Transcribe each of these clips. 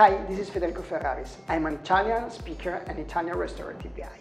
Hi, this is Federico Ferraris. I'm an Italian speaker and Italian restorative guy.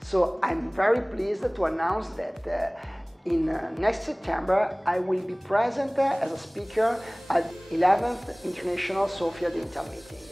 So I'm very pleased to announce that uh, in uh, next September I will be present uh, as a speaker at 11th International Sofia Dental Meeting.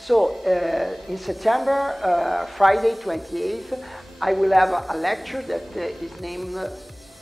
So uh, in September, uh, Friday 28th, I will have a, lecture that uh, is named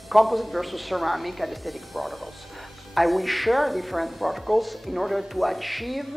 Composite versus Ceramic and Aesthetic Protocols. I will share different protocols in order to achieve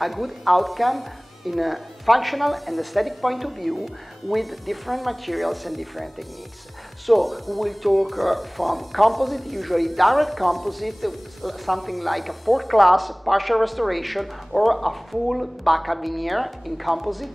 a good outcome in a functional and aesthetic point of view with different materials and different techniques. So we will talk uh, from composite, usually direct composite, something like a fourth class partial restoration or a full buccal veneer in composite,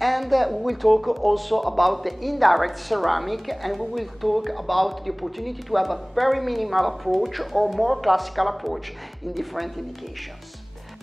and uh, we will talk also about the indirect ceramic and we will talk about the opportunity to have a very minimal approach or more classical approach in different indications.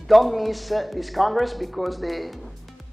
Don't miss uh, this congress because the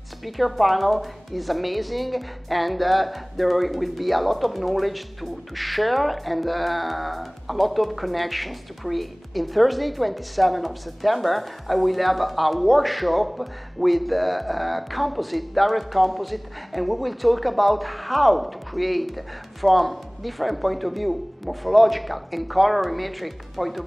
speaker panel is amazing and uh, there will be a lot of knowledge to, to share and uh, a lot of connections to create. In Thursday 27 of September I will have a workshop with uh, uh, composite, direct composite and we will talk about how to create from different point of view, morphological and colorimetric point of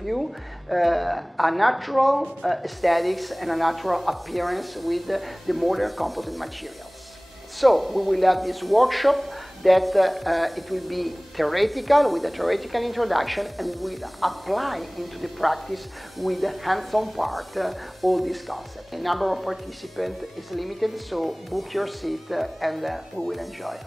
view, uh, a natural uh, aesthetics and a natural appearance with the modern composite materials. So we will have this workshop that uh, uh, it will be theoretical with a theoretical introduction and will apply into the practice with hands-on part uh, all these concepts. The number of participants is limited so book your seat uh, and we will enjoy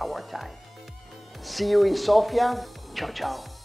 our time. See you in Sofia. Ciao ciao.